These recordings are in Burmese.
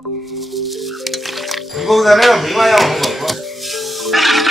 ဒီပုံစံနဲ့တော့မိမရအောင်မဟုတ်ပါဘူး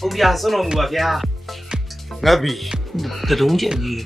ဟုတ်ပြဆွတော်မူပါဗျာငတ်ပြီတတုံးကျက်ကြီး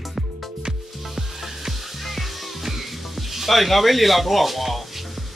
တိုက်ငါပဲလေလာတော့ကွာ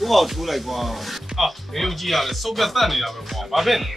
ကိုယ့်အောင်ထိုးလိုက်ကွာအာမင်းတို့ကြည့်ရလဲစုပ်ပြတ်တက်နေတာပဲကွာဘာဖြစ်လဲ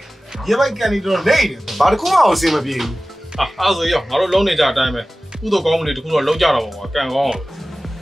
ရေပိုက်ကန်နေတော့နေတယ်ဘာတစ်ခုမှအောင်အဆင်မပြေဘူးအာအဲ့ဆိုရောငါတို့လုံးနေကြအတိုင်းပဲကုသိုလ်ကောင်းမှုတွေတခုတော့လုံးကြတော့ပါကွာကံကောင်းအောင်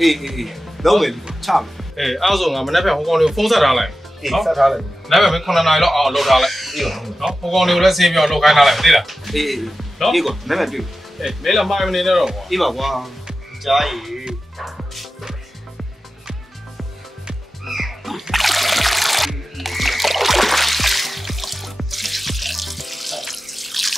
အေးအေးအေးလုံးမယ်ချမယ်အေးအဲ့ဆိုငါမနေ့ကဟိုကောင်တွေကိုဖုန်းဆက်ထားလိုက်အေးဆက်ထားလိုက်နောက်ပဲမင်း9နာရီလောက်အောင်လုပ်ထားလိုက်အေးပါနော်ဟိုကောင်တွေကိုလည်းဆေးပြောလုပ်ခိုင်းထားလိုက်သိလားအေးအေးနော်အေးကွာနားမတွေ့အေးမင်းလည်းမိုင်းမနေနဲ့တော့ကွာအေးပါကွာကြားရီ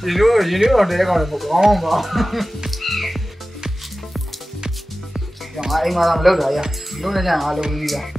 ဒီလိုရင်းနှီးတော့တဲကောင်လည်းမကောင်းပါညငါအိမ်မှာတော့မလုပ်တာရလုံးနေကြငါလုံးပြီးသား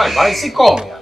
တိုက်ဘာစိတ်ကောင်းနေရ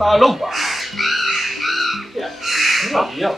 တာလုံးပါဒီမှာရော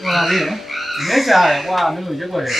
ဟိုလာလေးနော်ဒီနေ့ရှာရတယ်ကွာမင်းတို့ရက်ွက်တယ်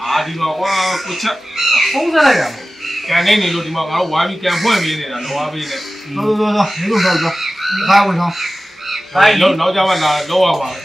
အာဒီမှာကွာကိုချက်ဖုံးစားလိုက်တာကန်နေနေလို့ဒီမှာငါတို့ဝိုင်းပြီးကန်ဖွင့်ပေးနေတာလောအားပေးနေမို့သောသောမင်းတို့တော့တော့ခါဝင်ဆောင်တိုင်းလုံးနောက်ကြမှာလာလောရပါမယ်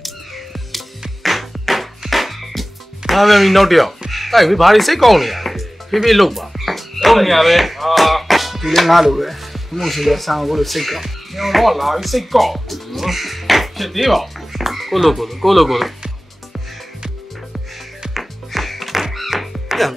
အားမင်းနောက်တယောက်တိုက်ဘာတွေစိတ်ကောင်းနေရလဲဖေးဖေးလုတ်ပါ လုံးနေရပဲအာဒီလေးငါလိုပဲဘုံဆိုလဲဆံကိုလို့စိတ်ကောညောတော့လာပြီးစိတ်ကောင်းဖြစ်သေးပါကိုလိုကိုလိုကိုလိုကိုလိုပြန်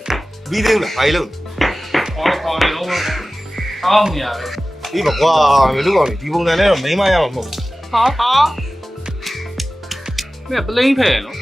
ပြီးသေးဘူးလားဘာလို့ခေါ်ခေါ်နေလုံးအောင်းနေရပဲအေးပါကွာမလူကောင်ဒီပုံစံနဲ့တော့မိမရမှာမဟုတ်ဘူးဟာဟာမဲပလိန်ဖဲနော်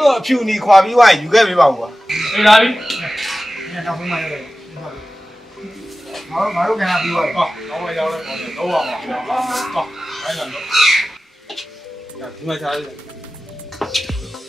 ကျတော့အဖြူနီခွာပြီးွားယူခဲ့ပေးပါဦးကွာအေးလာပြီညတော့ဖုံးမရတယ်ငါတို့ငါတို့ကပြီးသွားပြီဟောတော့မရောက်တော့ပေါ်တယ်လုံးဝမှာဟောအဲ့ဒါတော့ဒီမှာချားလိုက်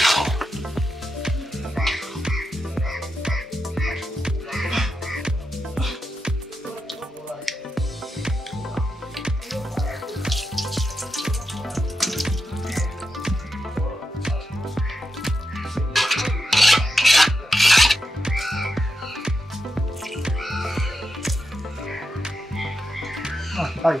はい。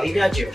Padilla Gym.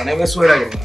Aneme suena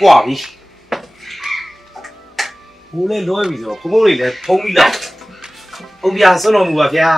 ကွာပြီ။ဘိုးလည်းလွဲပြီဆိုတော့ဖုံဖုံလေးလည်းဖုံးပြီးတော့။ဟုတ်ပြဆုံးတော်မူပါဗျာ။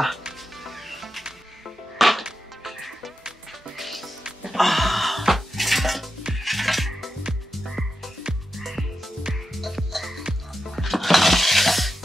အာ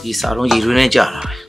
ဒီစားတော့ရည်ရွယ်နေကြတာပဲ။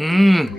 음.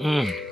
음.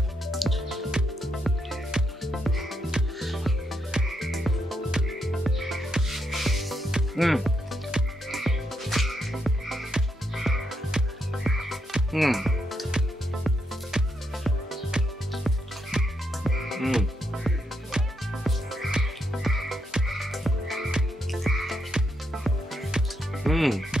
嗯。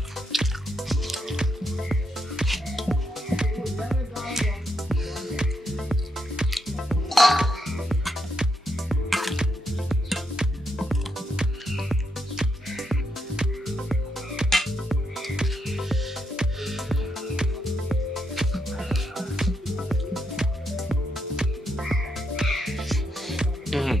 嗯，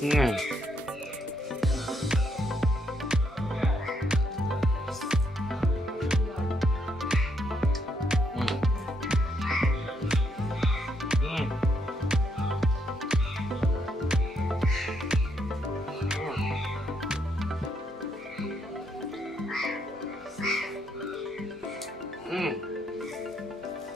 嗯。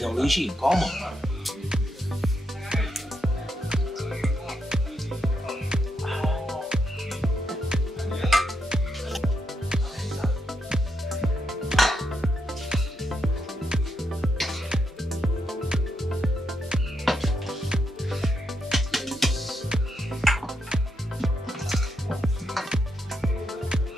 那微信高某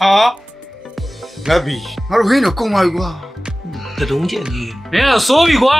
ဟာငါပြီငါတို့ဟင်းတော့ကုန်ပါပြီကွာတတုံးကျက်ကြီးမင်းကစိုးပြီကွာ